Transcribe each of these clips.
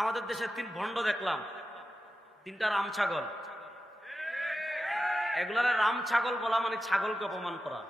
আমাদের দেশে তিন ভণ্ড দেখলাম। তিনটা রাম ছাগল। এগুলারে রাম ছাগল বলা মানে ছাগলকে অপমান করা।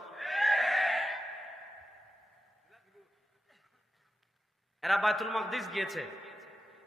এরা বায়তুল মকদিস গিয়েছে।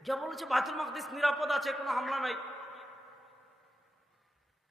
গিয়া বলেছে বায়তুল মকদিস নিরাপদ আছে, কোনো হামলা নাই।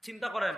চিন্তা করেন,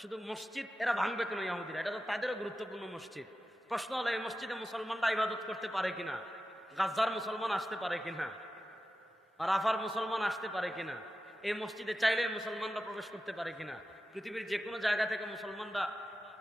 শুধু মসজিদ এরা ভাঙবে কেন ইহুদিরা এটা তো তাদেরও গুরুত্বপূর্ণ মসজিদ। প্রশ্ন হলো, এই মসজিদে মুসলমানরা ইবাদত করতে পারে কিনা? গাজার মুসলমান আসতে পারে কিনা? আর আফার মুসলমান আসতে পারে কিনা? এই মসজিদে চাইলে মুসলমানরা প্রবেশ করতে পারে কিনা? পৃথিবীর যে কোনো জায়গা থেকে মুসলমানরা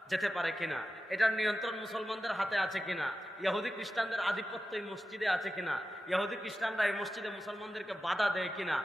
যেতে পারে কিনা? এটার নিয়ন্ত্রণ মুসলমানদের হাতে আছে কিনা? ইহুদি খ্রিস্টানদের আধিপত্য এই মসজিদে আছে কিনা? ইহুদি খ্রিস্টানরা এই মসজিদে মুসলমানদেরকে বাধা দেয় কিনা?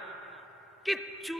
কিচ্ছু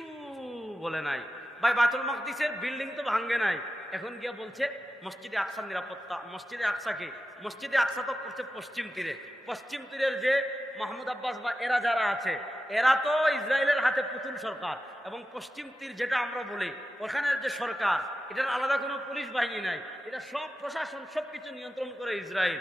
বলে নাই। ভাই, বাতুল মকদিসের বিল্ডিং তো ভাঙ্গে নাই। এখন গিয়া বলছে, মসজিদে আকসার নিরাপত্তা। মসজিদে আকসা কি? মসজিদে আকসা তো করছে পশ্চিম তীরে। পশ্চিম তীরের যে মাহমুদ আব্বাস বা এরা যারা আছে, এরা তো ইসরায়েলের হাতে পুতুল সরকার। এবং পশ্চিম তীর যেটা আমরা বলি, ওখানের যে সরকার, এটার আলাদা কোনো পুলিশ বাহিনী নাই। এটা সব প্রশাসন সব কিছু নিয়ন্ত্রণ করে ইসরায়েল।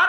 আর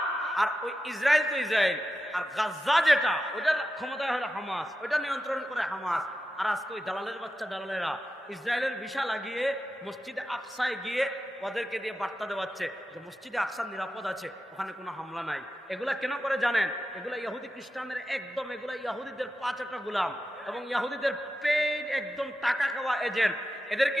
আর ওই ইসরায়েল তো ইসরায়েল। আর গাজা যেটা, ওইটার ক্ষমতায় হলো হামাস, ওইটা নিয়ন্ত্রণ করে হামাস। আর আজকে ওই দালালের বাচ্চা দালালেরা ইসরায়েলের ভিসা লাগিয়ে মসজিদে আকসায় গিয়ে ওদেরকে দিয়ে বার্তা দেওয়াচ্ছে যে মসজিদে আকসার নিরাপদ আছে, ওখানে কোনো হামলা নাই। এগুলা কেন করে জানেন? এগুলা ইহুদি খ্রিস্টানদের একদম, এগুলা ইহুদিদের পাঁচ একটা গুলাম এবং ইহুদিদের পেইড একদম টাকা খাওয়া এজেন্ট। এদেরকে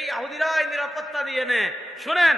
ইহুদিরাই নিরাপত্তা দিয়ে নে। শুনেন,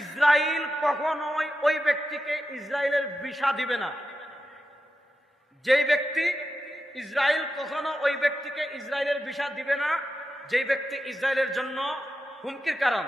ইসরায়েল কখনোই ওই ব্যক্তিকে ইসরায়েলের ভিসা দিবে না। যেই ব্যক্তি ইসরায়েল কখনো ওই ব্যক্তিকে ইসরায়েলের ভিসা দিবে না, যেই ব্যক্তি ইসরায়েলের জন্য হুমকির কারণ,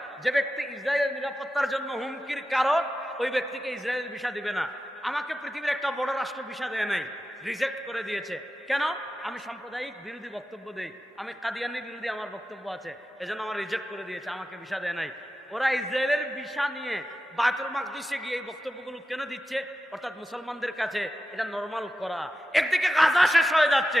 যে ব্যক্তি ইসরায়েলের নিরাপত্তার জন্য হুমকির কারণ, ওই ব্যক্তিকে ইসরায়েলের ভিসা দিবে না। আমাকে পৃথিবীর একটা বড় রাষ্ট্র ভিসা দেয় নাই, রিজেক্ট করে দিয়েছে। কেন? আমি সাম্প্রদায়িক বিরোধী বক্তব্য দেই। আমি কাদিয়ানি বিরোধী আমার বক্তব্য আছে। এজন্য আমার রিজেক্ট করে দিয়েছে, আমাকে ভিসা দেয় নাই। ওরা ইসরায়েলের ভিসা নিয়ে বায়তুল মাকদিসে গিয়ে এই বক্তব্যগুলো কেন দিচ্ছে? অর্থাৎ মুসলমানদের কাছে এটা নর্মাল করা। একদিকে গাজা শেষ হয়ে যাচ্ছে,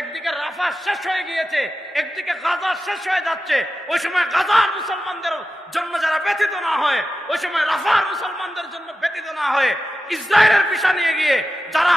একদিকে রাফা শেষ হয়ে গিয়েছে, একদিকে গাজা শেষ হয়ে যাচ্ছে। ওই সময় গাজার মুসলমানদের জন্য যারা ব্যথিত না হয়, ওই সময় রাফার মুসলমানদের জন্য ব্যথিত না হয়, ইসরায়েলের পিছা নিয়ে গিয়ে যারা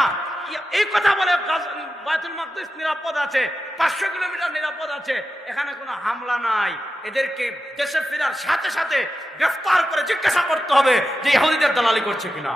এই কথা বলে বায়তুল মাকদিস নিরাপদ আছে, পাঁচশো কিলোমিটার নিরাপদ আছে, এখানে কোনো হামলা নাই। এদেরকে দেশে ফেরার সাথে সাথে গ্রেফতার করে জিজ্ঞাসা করতে হবে যে ইহুদিদের দালালি করছে কিনা।